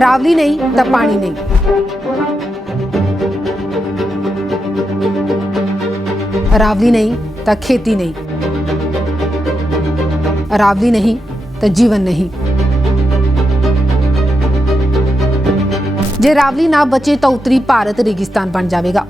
ਰਾਵਲੀ ਨਹੀਂ ਤਾਂ ਪਾਣੀ ਨਹੀਂ। ਰਾਵਲੀ ਨਹੀਂ ਤਾਂ ਖੇਤੀ ਨਹੀਂ। ਅਰਾਵਲੀ ਨਹੀਂ ਤਾਂ ਜੀਵਨ ਨਹੀਂ। ਜੇ ਰਾਵਲੀ ਨਾ ਬਚੇ ਤਾਂ ਉੱਤਰੀ ਭਾਰਤ ਰੇਗਿਸਤਾਨ ਬਣ ਜਾਵੇਗਾ।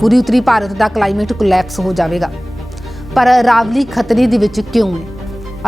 ਪੂਰੀ ਉੱਤਰੀ ਭਾਰਤ ਦਾ ਕਲਾਈਮੇਟ ਕੋਲੈਪਸ ਹੋ ਜਾਵੇਗਾ। ਪਰ ਰਾਵਲੀ ਖਤਰੇ ਦੇ ਵਿੱਚ ਕਿਉਂ ਹੈ?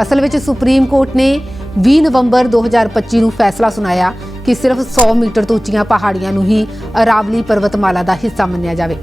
ਅਸਲ ਵਿੱਚ ਸੁਪਰੀਮ ਕੋਰਟ ਨੇ 20 ਨਵੰਬਰ 2025 ਨੂੰ ਫੈਸਲਾ ਸੁਣਾਇਆ ਕਿ ਸਿਰਫ 100 ਮੀਟਰ ਤੋਂ ਉੱਚੀਆਂ ਪਹਾੜੀਆਂ ਨੂੰ ਹੀ ਅਰਾਵਲੀ ਪਰਵਤਮਾਲਾ ਦਾ ਹਿੱਸਾ ਮੰਨਿਆ ਜਾਵੇ।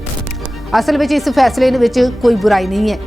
ਅਸਲ ਵਿੱਚ ਇਸ ਫੈਸਲੇ ਦੇ ਵਿੱਚ ਕੋਈ ਬੁਰਾਈ ਨਹੀਂ ਹੈ।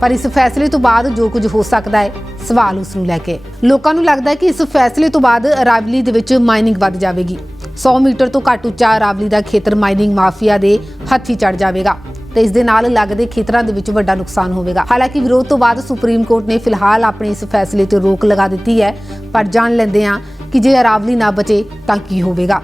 ਪਰ ਇਸ ਫੈਸਲੇ ਤੋਂ ਬਾਅਦ ਜੋ ਕੁਝ ਹੋ ਸਕਦਾ ਹੈ, ਸਵਾਲ ਉਸ ਨੂੰ ਲੈ ਕੇ। ਲੋਕਾਂ ਨੂੰ ਲੱਗਦਾ ਹੈ ਕਿ ਇਸ ਫੈਸਲੇ ਤੋਂ ਬਾਅਦ ਅਰਾਵਲੀ ਦੇ ਵਿੱਚ ਮਾਈਨਿੰਗ ਵੱਧ ਜਾਵੇਗੀ। 100 ਮੀਟਰ ਤੋਂ ਘੱਟ ਉੱਚਾ ਅਰਾਵਲੀ ਦਾ ਖੇਤਰ ਮਾਈਨਿੰਗ ਮਾਫੀਆ ਦੇ ਹੱਥੀ ਚੜ ਜਾਵੇਗਾ ਤੇ ਇਸ ਦੇ ਨਾਲ ਲੱਗਦੇ ਖੇਤਰਾਂ ਦੇ ਵਿੱਚ ਵੱਡਾ ਨੁਕਸਾਨ ਹੋਵੇਗਾ। ਹਾਲਾਂਕਿ ਵਿਰੋਧ ਤੋਂ ਬਾਅਦ ਸੁਪਰੀਮ ਕੋਰਟ ਨੇ ਫਿਲਹਾਲ ਆਪਣੇ ਇਸ ਫੈਸਲੇ ਤੇ ਰੋਕ ਲਗਾ ਦਿੱਤੀ ਹੈ, ਪਰ ਜਾਣ ਲੈਂਦੇ ਹਾਂ ਕਿ ਜੇ ਅਰਾਵਲੀ ਨਾ ਬਚੇ ਤਾਂ ਕੀ ਹੋਵੇਗਾ?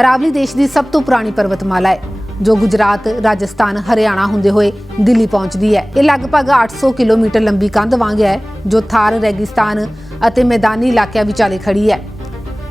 ਅਰਾਵਲੀ ਦੇਸ਼ ਦੀ ਸਭ ਤੋਂ ਪੁਰਾਣੀ ਪਰਬਤਮਾਲਾ ਹੈ ਜੋ ਗੁਜਰਾਤ, ਰਾਜਸਥਾਨ, ਹਰਿਆਣਾ ਹੁੰਦੇ ਹੋਏ ਦਿੱਲੀ ਪਹੁੰਚਦੀ ਹੈ। ਇਹ ਲਗਭਗ 800 ਕਿਲੋਮੀਟਰ ਲੰਬੀ ਕੰਧ ਵਾਂਗ ਹੈ ਜੋ ਥਾਰ ਰੈਗਿਸਤਾਨ ਅਤੇ ਮੈਦਾਨੀ ਇਲਾਕਿਆਂ ਵਿਚਾਲੇ ਖੜੀ ਹੈ।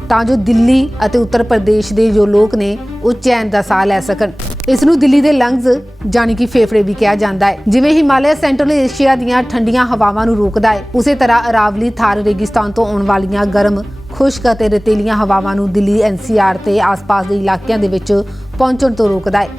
ਤਾਂ ਜੋ ਦਿੱਲੀ ਅਤੇ ਉੱਤਰ ਪ੍ਰਦੇਸ਼ ਦੇ ਜੋ ਲੋਕ ਨੇ ਉਹ ਚੈਨ ਦਾ ਸਾਹ ਲੈ ਸਕਣ। ਇਸ ਨੂੰ ਦਿੱਲੀ ਦੇ ਲੰਗਸ ਜਾਨੀ ਕਿ ਫੇਫੜੇ ਵੀ ਕਿਹਾ ਜਾਂਦਾ ਹੈ, ਜਿਵੇਂ ਹਿਮਾਲਿਆ ਸੈਂਟਰਲ ਏਸ਼ੀਆ ਦੀਆਂ ਠੰਡੀਆਂ ਹਵਾਵਾਂ ਨੂੰ ਰੋਕਦਾ ਹੈ। ਉਸੇ ਤਰ੍ਹਾਂ ਅਰਾਵਲੀ, ਥਾਰ, ਰੇਗਿਸਤਾਨ ਤੋਂ ਆਉਣ ਵਾਲੀਆਂ ਗਰਮ, ਖੁਸ਼ਕ ਅਤੇ ਰਤੇਲੀਆਂ ਹਵਾਵਾਂ ਨੂੰ ਦਿੱਲੀ ਐਨਸੀਆਰ ਤੇ ਆਸ-ਪਾਸ ਦੇ ਇਲਾਕਿਆਂ ਦੇ ਵਿੱਚ ਪਹੁੰਚਣ ਤੋਂ ਰੋਕਦਾ ਹੈ।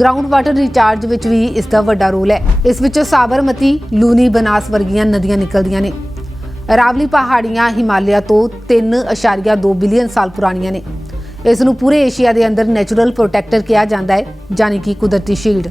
ਗਰਾਊਂਡ ਵਾਟਰ ਰਿਚਾਰਜ ਵਿੱਚ ਵੀ ਇਸ ਦਾ ਵੱਡਾ ਰੋਲ ਹੈ। ਇਸ ਵਿੱਚੋਂ ਸਾਬਰਮਤੀ, ਲੂਨੀ ਬਨਾਸ ਵਰਗੀਆਂ ਨਦੀਆਂ ਨਿਕਲਦੀਆਂ ਨੇ। ਅਰਾਵਲੀ ਪਹਾੜੀਆਂ ਹਿਮਾਲਿਆ ਤੋਂ 3.2 ਬਿਲੀਅਨ ਸਾਲ ਪੁਰਾਣੀਆਂ ਨੇ। ਇਸ ਨੂੰ ਪੂਰੇ ਏਸ਼ੀਆ ਦੇ ਅੰਦਰ ਨੈਚੁਰਲ ਪ੍ਰੋਟੈਕਟਰ ਕਿਹਾ ਜਾਂਦਾ ਹੈ ਯਾਨੀ ਕਿ ਕੁਦਰਤੀ ਸ਼ੀਲਡ।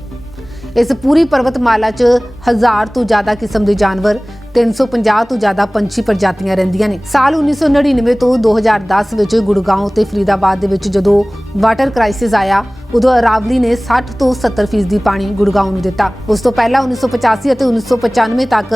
ਇਸ ਪੂਰੀ ਪਰਬਤਮਾਲਾ 'ਚ ਹਜ਼ਾਰ ਤੋਂ ਜ਼ਿਆਦਾ ਕਿਸਮ ਦੇ ਜਾਨਵਰ 350 ਤੋਂ ਜ਼ਿਆਦਾ ਪੰਛੀ ਪ੍ਰਜਾਤੀਆਂ ਰਹਿੰਦੀਆਂ ਨੇ। ਸਾਲ 1999 ਤੋਂ 2010 ਵਿੱਚ ਗੁੜਗਾਉਂ ਤੇ ਫਰੀਦਾਬਾਦ ਦੇ ਵਿੱਚ ਜਦੋਂ ਵਾਟਰ ਕ੍ਰਾਈਸਿਸ ਆਇਆ, ਉਦੋਂ ਅਰਾਵਲੀ ਨੇ 60 ਤੋਂ 70% ਫੀਸਦੀ ਪਾਣੀ ਗੁੜਗਾਉਂ ਨੂੰ ਦਿੱਤਾ। ਉਸ ਤੋਂ ਪਹਿਲਾਂ 1985 ਅਤੇ 1995 ਤੱਕ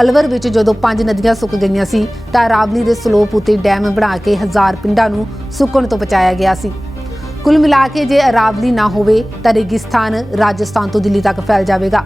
ਅਲਵਰ ਵਿੱਚ ਜਦੋਂ ਪੰਜ ਨਦੀਆਂ ਸੁੱਕ ਗਈਆਂ ਸੀ, ਤਾਂ ਅਰਾਵਲੀ ਦੇ ਸਲੋਪ ਉਤੇ ਡੈਮ ਬਣਾ ਕੇ ਹਜ਼ਾਰ ਪਿੰਡਾਂ ਨੂੰ ਸੁੱਕਣ ਤੋਂ ਬਚਾਇਆ ਗਿਆ ਸੀ। ਕੁੱਲ ਮਿਲਾ ਕੇ ਜੇ ਅਰਾਵਲੀ ਨਾ ਹੋਵੇ ਤਾਂ ਰੇਗਿਸਤਾਨ, ਰਾਜਸਥਾਨ ਤੋਂ ਦਿੱਲੀ ਤੱਕ ਫੈਲ ਜਾਵੇਗਾ।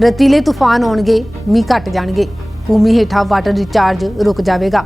ਰਤੀਲੇ ਤੂਫਾਨ ਆਉਣਗੇ, ਮੀਂਹ ਘਟ ਜਾਣਗੇ। ਭੂਮੀ ਹੇਠਾਂ ਵਾਟਰ ਰਿਚਾਰਜ ਰੁਕ ਜਾਵੇਗਾ।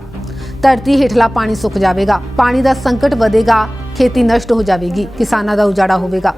ਧਰਤੀ ਹੇਠਲਾ ਪਾਣੀ ਸੁੱਕ ਜਾਵੇਗਾ। ਪਾਣੀ ਦਾ ਸੰਕਟ ਵਧੇਗਾ, ਖੇਤੀ ਨਸ਼ਟ ਹੋ ਜਾਵੇਗੀ, ਕਿਸਾਨਾਂ ਦਾ ਉਜਾੜਾ ਹੋਵੇਗਾ।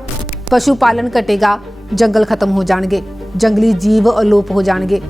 ਪਸ਼ੂ ਪਾਲਣ ਘਟੇਗਾ, ਜੰਗਲ ਖਤਮ ਹੋ ਜਾਣਗੇ, ਜੰਗਲੀ ਜੀਵ ਅਲੋਪ ਹੋ ਜਾਣਗੇ।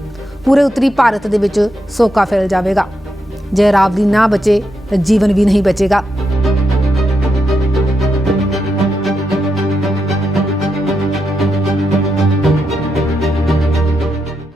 ਪੂਰੇ ਉੱਤਰੀ ਭਾਰਤ ਦੇ ਵਿੱਚ ਸੋਕਾ ਫੈਲ ਜਾਵੇਗਾ। ਜੇ ਅਰਾਵਲੀ ਨਾ ਬਚੇ, ਤਾਂ ਜੀਵਨ ਵੀ ਨਹੀਂ ਬਚੇਗਾ।